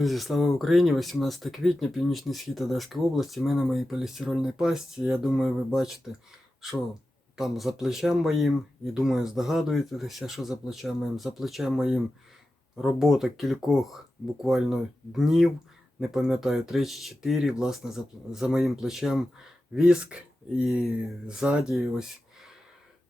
Друзі, слава Україні! 18 квітня, північний схід Одеської області. Ми на моїй полістирольній пасті. Я думаю, ви бачите, що там за плечем моїм. І думаю, здогадуєтеся, що за плечем моїм. За плечем моїм робота кількох буквально днів, не пам'ятаю, 3 чи 4. Власне, за, за моїм плечем віск і ззаді ось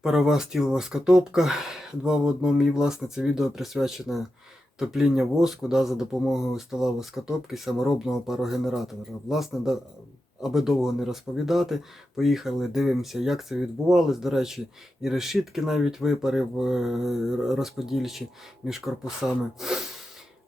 парова стіл-воскотопка два в одному. І власне це відео присвячене топління воску да, за допомогою стола воскотопки саморобного парогенератора. Власне, да, аби довго не розповідати, поїхали, дивимося, як це відбувалось. До речі, і решітки навіть випарив е, розподільчі між корпусами.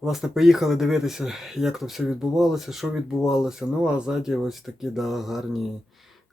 Власне, поїхали дивитися, як то все відбувалося, що відбувалося. Ну, а ззаді ось такі да, гарні,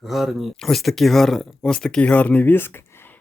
гарні. Ось такий, гар... ось такий гарний віск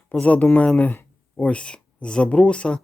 позаду мене. Ось забруса,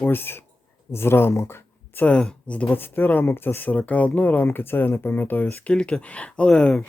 ось з рамок. Це з 20 рамок, це з 41 рамки, це я не пам'ятаю скільки. Але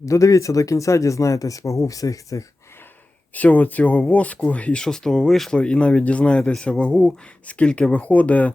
додивіться до кінця, дізнаєтесь вагу всіх цих всього цього воску і що з того вийшло, і навіть дізнаєтеся вагу, скільки виходить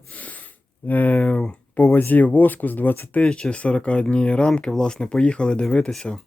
е, по вазі воску з 20 чи 41 рамки. Власне, поїхали дивитися.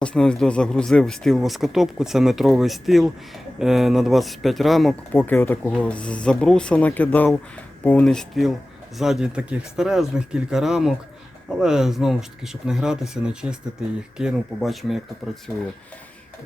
Власне, ось до загрузив стіл воскотопку, це метровий стіл е, на 25 рамок, поки отакого забруса накидав повний стіл. Ззаді таких старезних, кілька рамок. Але знову ж таки, щоб не гратися, не чистити їх, кинув, побачимо, як то працює.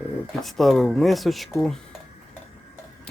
Е, Підставив мисочку.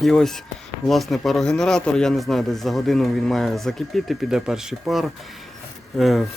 І ось, власне, парогенератор. Я не знаю, десь за годину він має закипіти, піде перший пар. Е,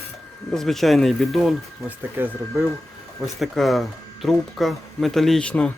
Звичайний бідон, ось таке зробив. Ось така трубка металічна,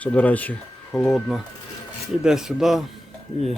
що, до речі, холодна. Іде сюди. І,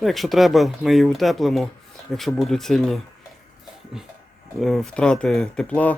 ну, якщо треба, ми її утеплимо. Якщо будуть сильні е, втрати тепла,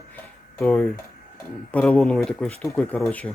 то й поролоновою такою штукою, коротше,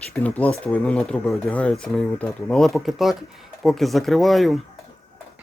чи пінопластовою, ну на труби одягається, ми її утеплимо. Але поки так, поки закриваю.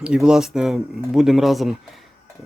І, власне, будемо разом,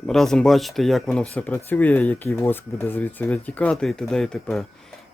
разом бачити, як воно все працює, який воск буде звідси витікати і т.д. і т.п.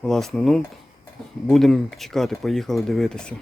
Власне, ну, будемо чекати, поїхали дивитися.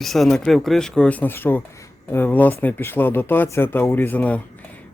Все, накрив кришкою, ось на що е, власне пішла дотація та урізана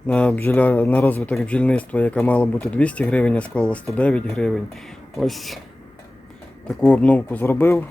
на, бджоля, на розвиток бджільництва, яка мала бути 200 гривень, а склала 109 гривень. Ось таку обновку зробив.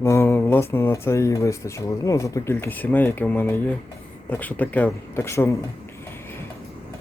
На, власне, на це і вистачило. Ну, за ту кількість сімей, яке в мене є. Так що таке. Так що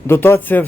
дотація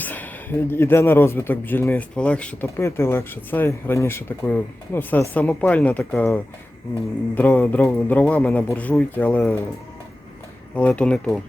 йде на розвиток бджільництва. Легше топити, легше цей. Раніше такою, ну, все самопальна така дровами на буржуйки, але, але то не то.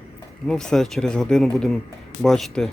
Ну все, через годину будемо бачити,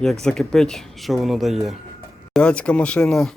як закипить, що воно дає. Адська машина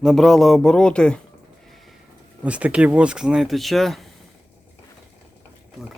набрала обороти. Ось такий воск з неї. Так,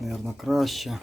мабуть, краще.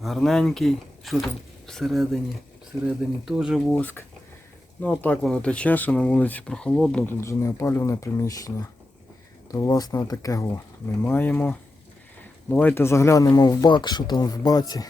Гарненький. Що там всередині? Всередині теж воск. Ну а так воно тече, що на вулиці прохолодно, тут вже не опалюване приміщення. То власне таке го ми маємо. Давайте заглянемо в бак, що там в баці.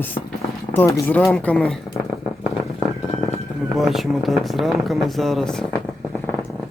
Ось так з рамками. Ми бачимо так з рамками зараз.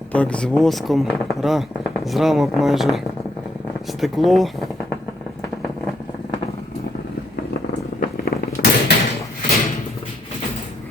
Так з воском. Ра... З рамок майже стекло.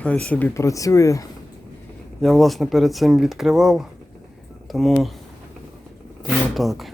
Хай собі працює. Я власне перед цим відкривав, тому, тому так.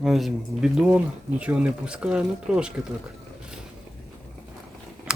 Ось бідон, нічого не пускає, ну трошки так.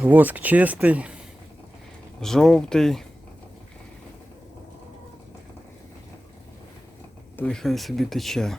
Воск чистий, жовтий. То й хай собі тече.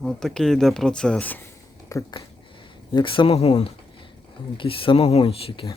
Ось такий йде процес. Як, як самогон. Якісь самогонщики.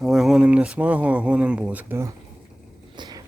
Але гоним не смагу, а гоним воск, да?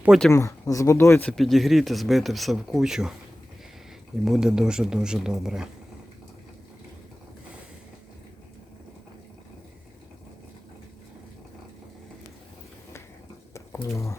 Потім з водою це підігріти, збити все в кучу. І буде дуже-дуже добре. Такого.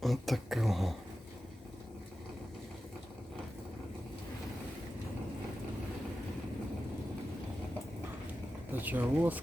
От Тече воск.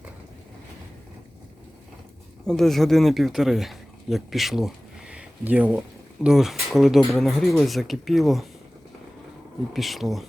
Ну, десь години півтори, як пішло діло. Коли добре нагрілось, закипіло і пішло.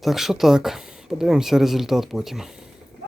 Так що так, подивимося результат потім.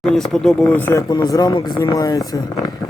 Мені сподобалося, як воно з рамок знімається.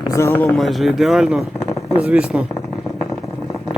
Загалом майже ідеально. Ну, звісно,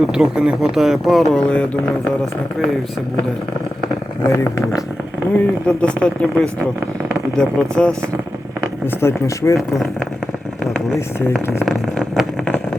тут трохи не вистачає пару, але я думаю, зараз накрию і все буде very good. Ну і достатньо швидко йде процес, достатньо швидко. Так, листя якісь,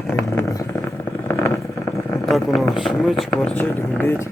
буде. Отак воно шумить, шкварчить, гудить.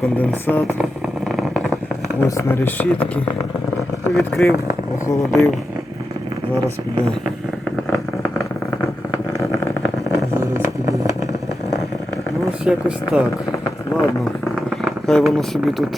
Конденсат. Ось на решітки. Відкрив, охолодив. Зараз піде. Зараз піде. Ну ось якось так. Ладно. Хай воно собі тут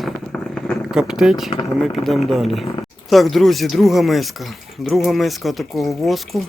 коптить, а ми підемо далі. Так, друзі, друга миска. Друга миска такого воску.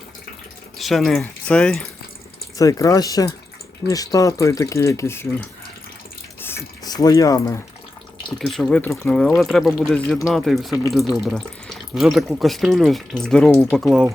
Ще не цей. Цей краще, ніж та, той такий якийсь він с- слоями. Тільки що витрухнули, але треба буде з'єднати і все буде добре. Вже таку кастрюлю здорову поклав.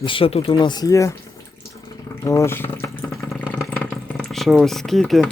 І ще тут у нас є. Ще ось скільки.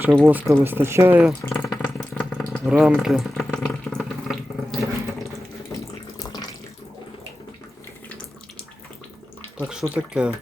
Ще воска вистачає. Рамки. Так що таке?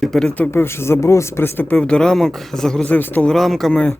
І перетопивши заброс, приступив до рамок, загрузив стол рамками.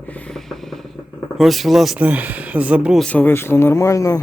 Ось, власне, забруса вийшло нормально.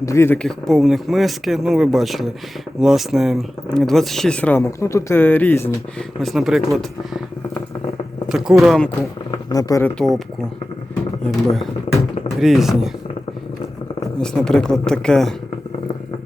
Дві таких повних миски. Ну, ви бачили, власне, 26 рамок. Ну тут е, різні. Ось, наприклад, таку рамку на перетопку. Якби різні. Ось, наприклад, таке.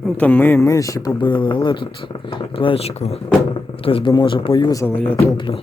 Ну там ми миші побили, але тут плечко. Хтось би може поюзав, а я топлю.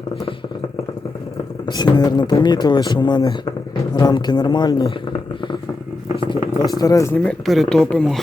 Всі, мабуть, помітили, що в мене рамки нормальні. Ст- А старезні ми перетопимо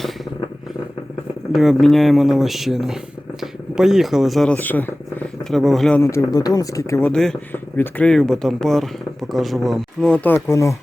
і обміняємо на вощину. Поїхали, зараз ще треба вглянути в бетон, скільки води, відкрию, бо там пар, покажу вам. Ну отак воно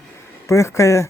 пихкає.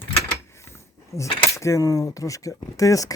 Скину трошки тиск.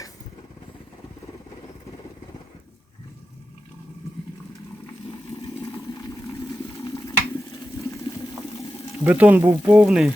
Бетон був повний.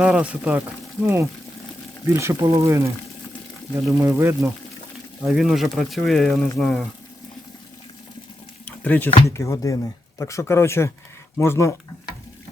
Зараз отак, ну, більше половини. Я думаю, видно. А він уже працює, я не знаю. Три чи скільки години. Так що, коротше, можна,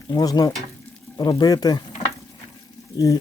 можна робити і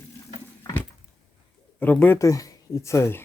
робити і цей.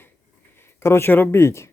Коротше, робіть.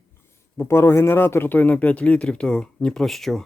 Бо парогенератор той на 5 літрів, то ні про що.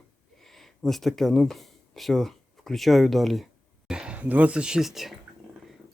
Ось таке. Ну, все, включаю далі. 26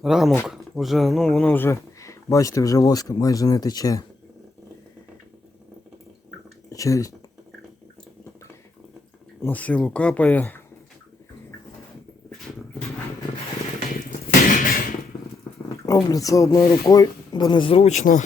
рамок. Уже, ну воно вже, бачите, вже воск майже не тече. Ще на силу капає. Роблю це одною рукою, бо незручно.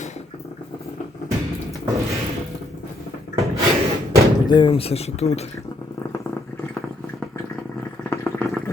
Подивимося, що тут.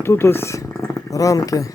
Тут ось рамки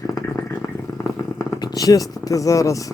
підчистити зараз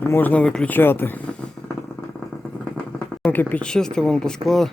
можна виключати. Підчистив, вон поскла...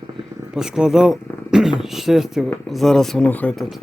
поскладав, чистив, зараз воно хай тут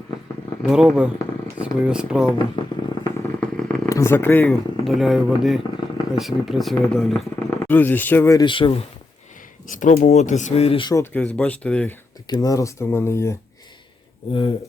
доробить свою справу. Закрию, доляю води, хай собі працює далі. Друзі, ще вирішив спробувати свої рішотки. Ось бачите, такі нарости в мене є. Е,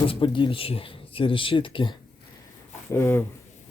розподільчі ці решітки.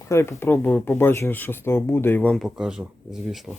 Хай попробую, побачу, що з того буде і вам покажу, звісно.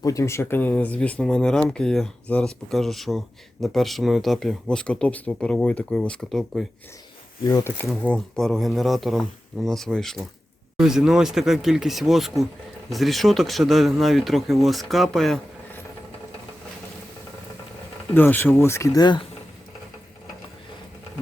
Потім ще, звісно, в мене рамки є. Зараз покажу, що на першому етапі воскотопство паровою такою воскотопкою. І отаким парогенератором у нас вийшло. Друзі, ну ось така кількість воску з рішоток, ще навіть трохи воск капає. Да, ще воск іде.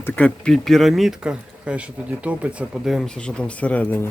Така пі- пірамідка, Хай що тоді топиться, подивимося, що там всередині.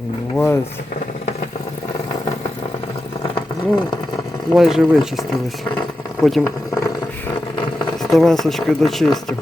відбувається. Ну, майже вичистились. Потім з ставасочкою дочистив.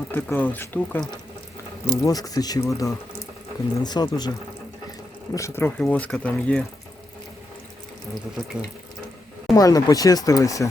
Ось така от штука. Воск це чи вода. Конденсат уже. Ну трохи воска там є. Ось таке. Нормально почистилися.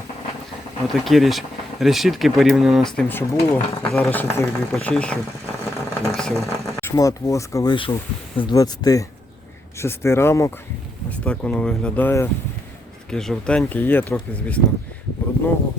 Отакі ріш... решітки порівняно з тим, що було. Зараз ще цих дві почищу. І все. Шмат воска вийшов з 26 рамок. Ось так воно виглядає. Такий жовтенький, є трохи, звісно, брудного.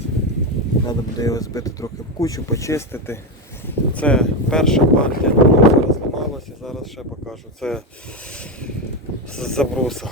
Треба буде його збити трохи в кучу, почистити. Це перша партія, воно вже розламалося, зараз ще покажу. Це з забруса.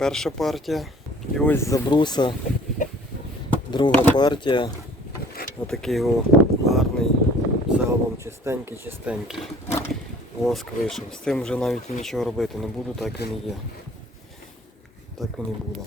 Перша партія. І ось забруса друга партія. Отакий його гарний, загалом чистенький, чистенький. Воск вийшов. З цим вже навіть нічого робити не буду, так він і є. Так він і буде.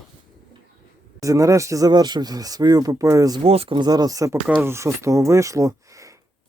Нарешті завершив свою епопею з воском. Зараз все покажу, що з того вийшло.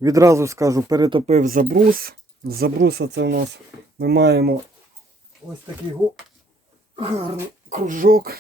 Відразу скажу, перетопив забрус. Забруса це у нас ми маємо ось такий гарний кружок.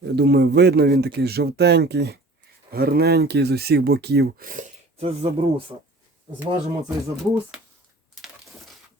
Я думаю, видно, він такий жовтенький, гарненький з усіх боків. Це з забруса. Зважимо цей забрус.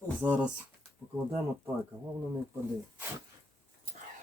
Зараз покладемо так, головне не впаде.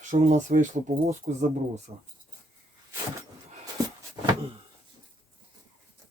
Що в нас вийшло по воску з забруса?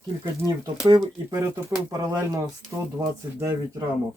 Кілька днів топив і перетопив паралельно 129 рамок.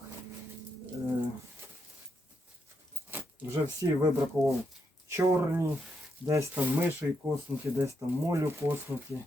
Вже всі вибракував чорні, десь там миші коснуті, десь там молю коснуті.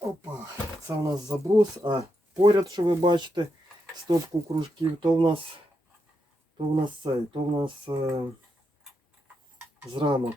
Опа, це у нас забрус, а поряд, що ви бачите, стопку кружків, то в нас то в нас цей, то в нас е, з рамок.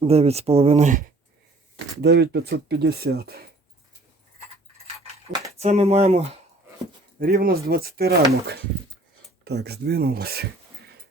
9,5. 9550. Це ми маємо рівно з 20 рамок. Так, здвинулося.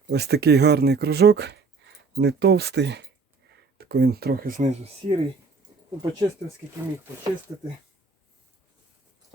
Ось такий гарний кружок, не товстий. Такий він трохи знизу сірий. Ну, почистив, скільки міг почистити.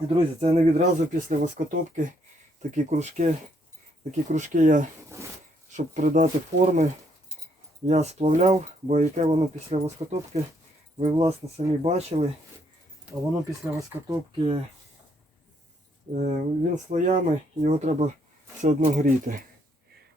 І, друзі, це не відразу після воскотопки такі кружки. Такі кружки я, щоб придати форми, я сплавляв, бо яке воно після воскотопки, ви власне самі бачили. А воно після воскотопки він слоями, його треба все одно гріти.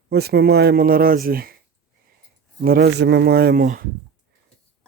Ось ми маємо наразі. Наразі ми маємо.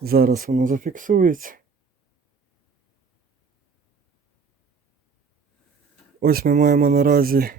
Зараз воно зафіксується. Ось ми маємо наразі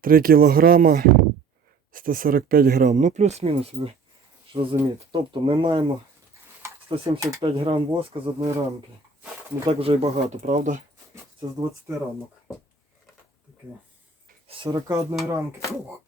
3 кілограма 145 грам. Ну плюс-мінус, ви ж розумієте. Тобто ми маємо 175 грам воска з одної рамки. Не так вже й багато, правда? Це з 20 рамок. Таке. З 41 рамки. Ох.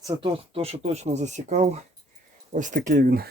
Це то, то, що точно засікав. Ось такий він.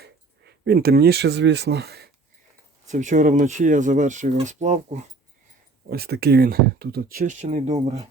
Він темніший, звісно. Це вчора вночі я завершив його сплавку. Ось такий він тут очищений добре.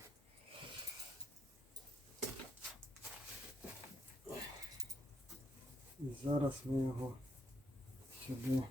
І зараз ми його сюди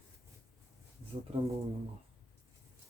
затрамбуємо.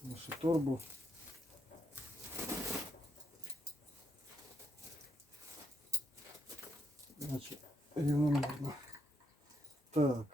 Нашу торбу. Значить, рівномірно. Так.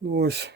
Ну ось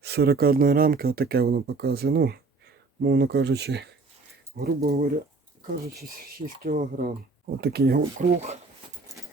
41 рамка, отаке воно показує. Ну, мовно кажучи, грубо говоря, кажучи, 6 кг. Отакий круг.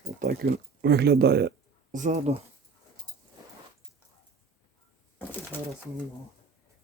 Отак він виглядає ззаду. Зараз ми його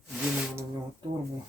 Дінемо на нього торбу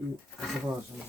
і зважимо.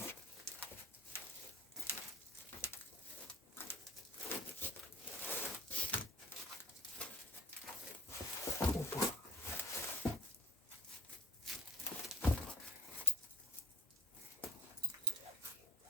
Опа.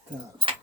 Так.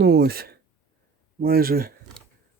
Ну ось, майже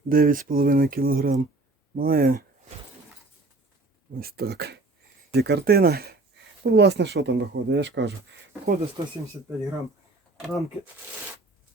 9,5 кг має. Ось так. І картина. Ну, власне, що там виходить, я ж кажу. Входить 175 грам рамки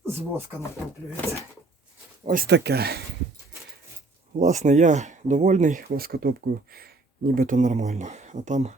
з воска натоплюється. Ось таке. Власне, я довольний воскотопкою, нібито нормально. А там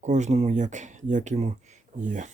кожному як, як йому є.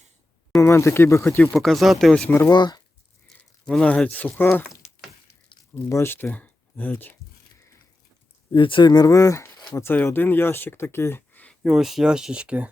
Момент, який би хотів показати, ось мерва. Вона геть суха. Бачите, геть. І цей мерви, оцей один ящик такий. І ось ящички.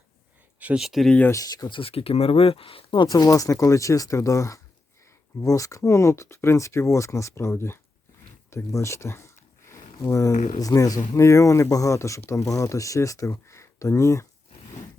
Ще 4 ящичка. Це скільки мерви. Ну, а це, власне, коли чистив, да, воск. Ну, ну тут, в принципі, воск насправді. Так бачите. Але знизу. Ну, його не багато, щоб там багато чистив, то ні.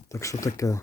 Так що таке.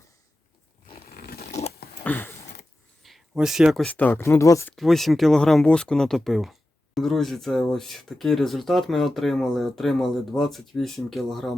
Ось якось так. Ну, 28 кг воску натопив. Друзі, це ось такий результат ми отримали. Отримали 28 кг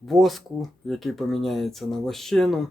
воску, який поміняється на вощину.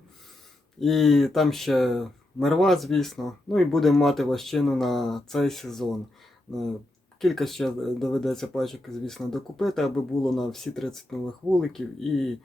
І там ще мерва, звісно. Ну і будемо мати вощину на цей сезон. Е, Кілька ще доведеться пачок, звісно, докупити, аби було на всі 30 нових вуликів і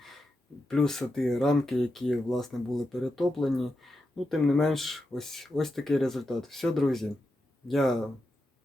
плюс ті рамки, які власне були перетоплені. Ну, тим не менш, ось, ось такий результат. Все, друзі. Я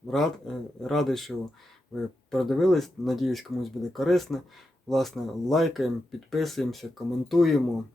рад, е, радий, що ви продивились. Надіюсь, комусь буде корисно. Власне, лайкаємо, підписуємося, коментуємо.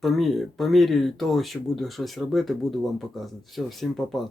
По, мі- по мірі того, що буду щось робити, буду вам показувати. Все, всім па-па.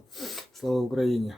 Слава Україні!